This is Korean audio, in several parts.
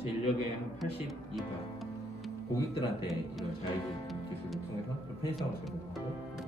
전체 인력의 한 82가 고객들한테 이런 자율 기술을 통해서 좀 편의성을 제공하고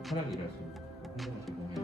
편하게 일할 수 있는 환경을 제공해서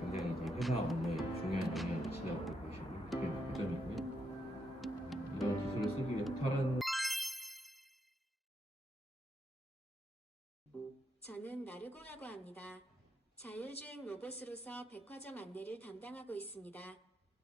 굉장히 이제 회사 업무에 중요한 영향을 미친다고 보시고 그게 그 점이고요. 이런 기술을 쓰기 위해서 다른 저는 나르고라고 합니다. 자율주행 로봇으로서 백화점 안내를 담당하고 있습니다.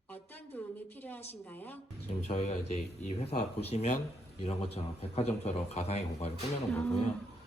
어떤 도움이 필요하신가요? 지금 저희가 이제 이 회사 보시면 이런 것처럼 백화점처럼 가상의 공간을 꾸며놓은 거고요.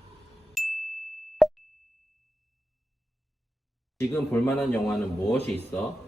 지금 볼만한 영화는 무엇이 있어?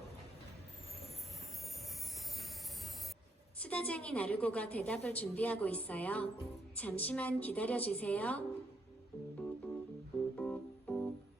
수다쟁이 나르고가 대답을 준비하고 있어요. 잠시만 기다려주세요.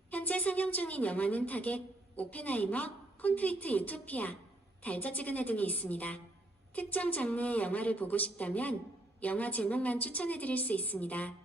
현재 상영 중인 영화는 타겟, 오펜하이머, 콘크리트 유토피아, 달자찌그네 등이 있습니다. 특정 장르의 영화를 보고 싶다면 영화 제목만 추천해드릴 수 있습니다.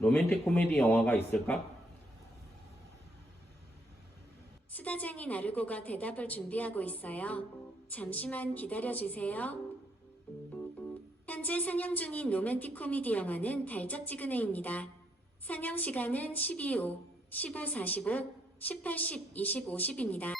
로맨틱 코미디 영화가 있을까? 수다쟁이 나르고가 대답을 준비하고 있어요. 잠시만 기다려주세요. 현재 상영 중인 로맨틱 코미디 영화는 달짝지근해입니다. 상영 시간은 12호, 15, 45, 18, 10, 20, 50입니다.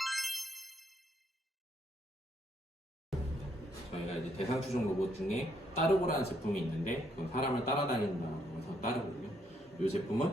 저희가 이제 대상 추종 로봇 중에 따르고라는 제품이 있는데 그건 사람을 따라다닌다고 해서 따르고요. 이 제품은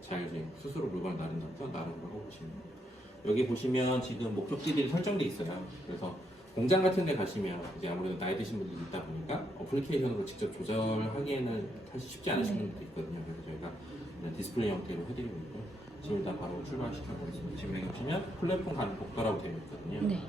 자율주행 스스로 물건을 나른다면서 나르고라고 보시면 돼요. 여기 보시면 지금 목적지들이 설정돼 있어요. 그래서 공장 같은 데 가시면 이제 아무래도 나이 드신 분들이 있다 보니까 어플리케이션으로 직접 조절하기에는 사실 쉽지 않으신 분들도 있거든요. 그래서 저희가 그냥 디스플레이 형태로 해드리고 있고 지금 일단 바로 출발시켜 보겠습니다. 지금 여기 보시면 플랫폼 가는 복도라고 되어 있거든요. 네.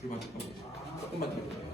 출발할 겁니다. 조금만 가주시면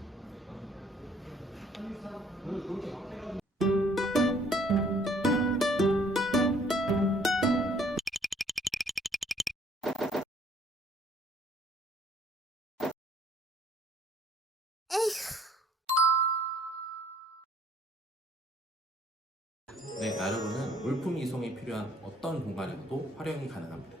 네, 나르고는 물품 이송에 필요한 어떤 공간에서도 활용이 가능합니다.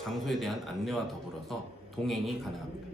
장소에 대한 안내와 더불어서 동행이 가능합니다.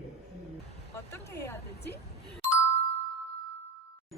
어떻게 해야 되지?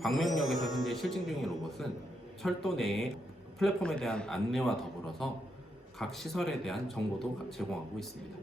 광명역에서 현재 실증 중인 로봇은 철도 내의 플랫폼에 대한 안내와 더불어서 각 시설에 대한 정보도 제공하고 있습니다.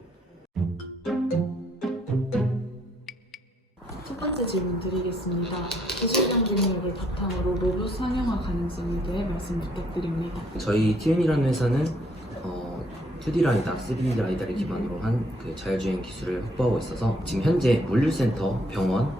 첫 번째 질문 드리겠습니다. 기술장 능력을 바탕으로 로봇 상용화 가능성에 대해 말씀 부탁드립니다. 저희 TN이라는 회사는 어, 2D 라이다, 3D 라이다를 기반으로 한 그 자율주행 기술을 확보하고 있어서 지금 현재 물류센터, 병원,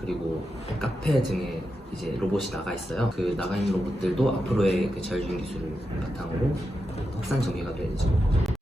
그리고 카페 등에 이제 로봇이 나가 있어요. 그 나가 있는 로봇들도 앞으로의 그 자율주행 기술을 바탕으로 확산 전개가 될 예정입니다.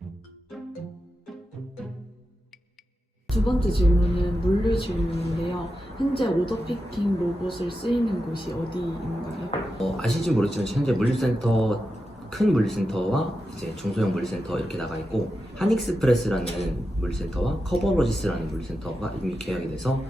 두 번째 질문은 물류 질문인데요. 현재 오더 피킹 로봇을 쓰이는 곳이 어디인가요? 어, 아실지 모르겠지만 현재 물류센터 큰 물류센터와 이제 중소형 물류센터 이렇게 나가 있고 한익스프레스라는 물류센터와 커버로지스라는 물류센터가 이미 계약이 돼서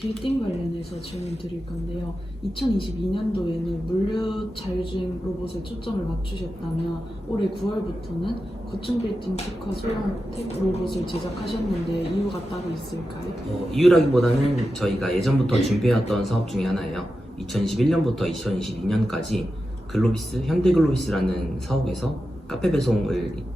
빌딩 관련해서 질문 드릴 건데요. 2022년도에는 물류 자율주행 로봇에 초점을 맞추셨다면 올해 9월부터는 고층 빌딩 특화 소형 텍 로봇을 제작하셨는데 이유가 따로 있을까요? 어, 이유라기보다는 저희가 예전부터 준비해왔던 사업 중에 하나예요. 2021년부터 2022년까지 글로비스, 현대글로비스라는 사옥에서 카페 배송을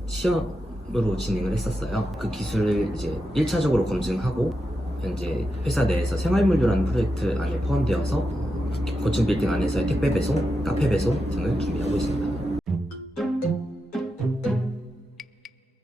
시연, 으로 진행을 했었어요. 그 기술을 이제 1차적으로 검증하고 현재 회사 내에서 생활물류라는 프로젝트 안에 포함되어서 어, 고층 빌딩 안에서의 택배 배송, 카페 배송 등을 준비하고 있습니다.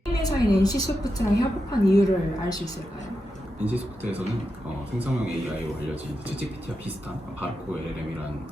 회사인 NC소프트랑 협업한 이유를 알 수 있을까요? NC소프트에서는 어, 생성형 AI로 알려진 챗GPT와 비슷한 바르코 LLM이라는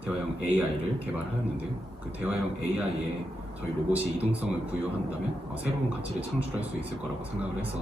대화형 AI를 개발하였는데 그 대화형 AI에 저희 로봇이 이동성을 부여한다면 어, 새로운 가치를 창출할 수 있을 거라고 생각을 해서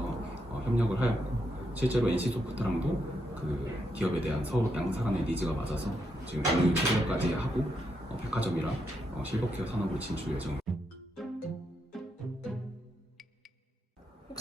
어, 협력을 하였고 실제로 NC소프트랑도 그 기업에 대한 서로 양사 간의 니즈가 맞아서 지금 MOU 체결까지 하고 어, 백화점이랑 어, 실버케어 산업으로 진출 예정입니다.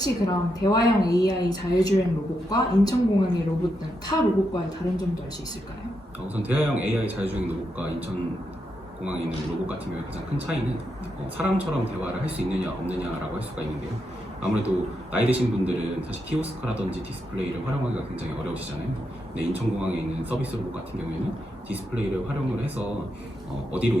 혹시 그럼 대화형 AI 자율주행 로봇과 인천공항의 로봇 등 타 로봇과의 다른 점도 알 수 있을까요? 어, 우선 대화형 AI 자율주행 로봇과 인천공항에 있는 로봇 같은 경우에 가장 큰 차이는 어, 사람처럼 대화를 할 수 있느냐 없느냐라고 할 수가 있는데요. 아무래도 나이 드신 분들은 사실 키오스크라든지 디스플레이를 활용하기가 굉장히 어려우시잖아요. 근데 인천공항에 있는 서비스 로봇 같은 경우에는 디스플레이를 활용을 해서 어, 디로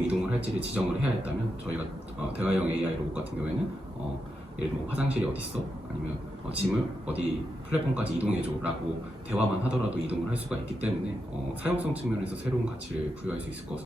이동을 할지를 지정을 해야 했다면 저희가 어, 대화형 AI 로봇 같은 경우에는 어, 예를 들면 화장실이 어디 있어? 아니면 어, 짐을 어디 플랫폼까지 이동해줘라고 대화만 하더라도 이동을 할 수가 있기 때문에 어, 사용성 측면에서 새로운 가치를 부여할 수 있을 것으로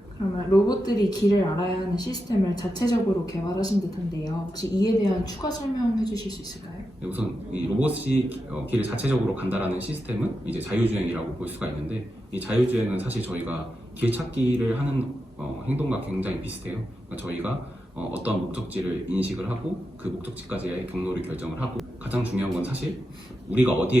그러면 로봇들이 길을 알아야 하는 시스템을 자체적으로 개발하신 듯한데요. 혹시 이에 대한 추가 설명해 주실 수 있을까요? 네, 우선 이 로봇이 어, 길을 자체적으로 간다라는 시스템은 이제 자율주행이라고 볼 수가 있는데 이 자율주행은 사실 저희가 길 찾기를 하는 어, 행동과 굉장히 비슷해요. 그러니까 저희가 어, 떠한 목적지를 인식을 하고 그 목적지까지의 경로를 결정을 하고 가장 중요한 건 사실 우리가 어디에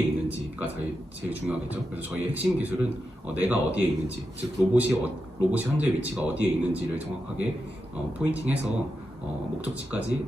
있는지가 제일, 제일 중요하겠죠. 그래서 저희의 핵심 기술은 어, 내가 어디에 있는지, 즉 로봇이 어, 로봇이 현재 위치가 어디에 있는지를 정확하게 어, 포인팅해서 어, 목적지까지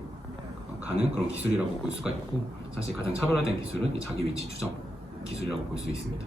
가는 그런 기술이라고 볼 수가 있고 사실 가장 차별화된 기술은 이 자기 위치 추정 기술이라고 볼 수 있습니다.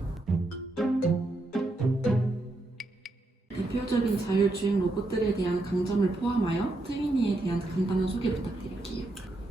대표적인 자율주행 로봇들에 대한 강점을 포함하여 트위니에 대한 간단한 소개 부탁드릴게요.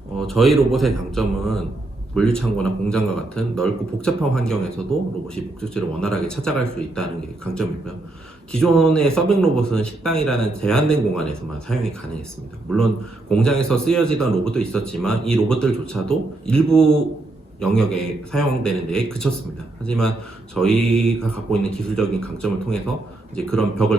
어, 저희 로봇의 장점은 물류창고나 공장과 같은 넓고 복잡한 환경에서도 로봇이 목적지를 원활하게 찾아갈 수 있다는 게 강점이고요. 기존의 서빙 로봇은 식당이라는 제한된 공간에서만 사용이 가능했습니다. 물론 공장에서 쓰여지던 로봇도 있었지만 이 로봇들조차도 일부 영역에 사용되는 데에 그쳤습니다. 하지만 저희가 갖고 있는 기술적인 강점을 통해서 이제 그런 벽을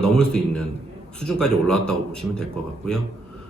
넘을 수 있는 수준까지 올라왔다고 보시면 될 것 같고요.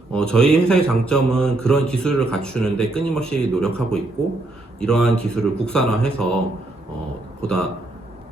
어, 저희 회사의 장점은 그런 기술을 갖추는데 끊임없이 노력하고 있고 이러한 기술을 국산화해서 어, 보다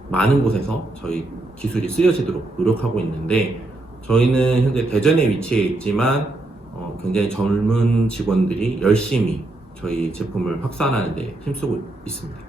많은 곳에서 저희 기술이 쓰여지도록 노력하고 있는데 저희는 현재 대전에 위치해 있지만 어, 굉장히 젊은 직원들이 열심히 저희 제품을 확산하는 데 힘쓰고 있습니다.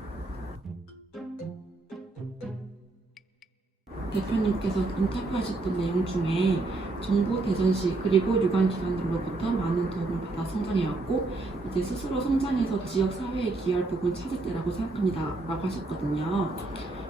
대표님께서 인터뷰하셨던 내용 중에 정부, 대전시 그리고 유관 기관들로부터 많은 도움을 받아 성장해왔고 이제 스스로 성장해서 지역 사회에 기여할 부분 찾을 때라고 생각합니다. 라고 하셨거든요.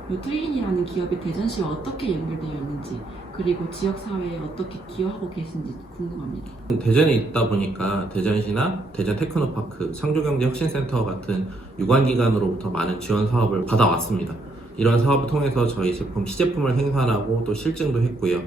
이 트윈이라는 기업이 대전시와 어떻게 연결되어 있는지 그리고 지역 사회에 어떻게 기여하고 계신지 궁금합니다. 대전에 있다 보니까 대전시나 대전 테크노파크, 창조경제혁신센터 같은 유관기관으로부터 많은 지원 사업을 받아왔습니다. 이런 사업을 통해서 저희 제품, 시제품을 생산하고 또 실증도 했고요.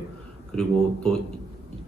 그리고 또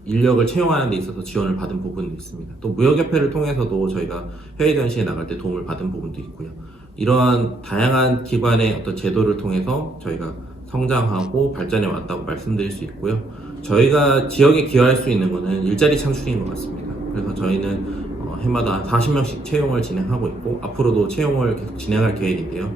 인력을 채용하는 데 있어서 지원을 받은 부분도 있습니다. 또 무역협회를 통해서도 저희가 해외 전시에 나갈 때 도움을 받은 부분도 있고요. 이러한 다양한 기관의 어떤 제도를 통해서 저희가 성장하고 발전해 왔다고 말씀드릴 수 있고요. 저희가 지역에 기여할 수 있는 것은 일자리 창출인 것 같습니다. 그래서 저희는 어, 해마다 40명씩 채용을 진행하고 있고 앞으로도 채용을 계속 진행할 계획인데요.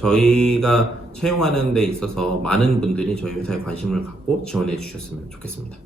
저희가 채용하는 데 있어서 많은 분들이 저희 회사에 관심을 갖고 지원해 주셨으면 좋겠습니다.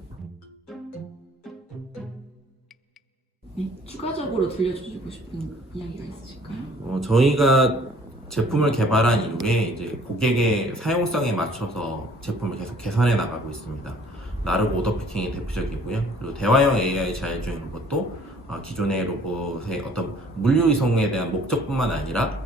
네, 추가적으로 들려주고 싶은 이야기가 있으실까요? 어, 저희가 제품을 개발한 이후에 이제 고객의 사용성에 맞춰서 제품을 계속 개선해 나가고 있습니다. 나르고 오더피팅이 대표적이고요. 그리고 대화형 AI 자율주행 로봇도 어, 기존의 로봇의 어떤 물류 이송에 대한 목적뿐만 아니라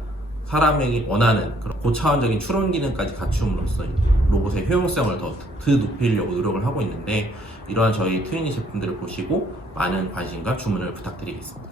사람이 원하는 그런 고차원적인 추론 기능까지 갖춤으로써 로봇의 효용성을 더드 높이려고 노력을 하고 있는데 이러한 저희 트윈이 제품들을 보시고 많은 관심과 주문을 부탁드리겠습니다.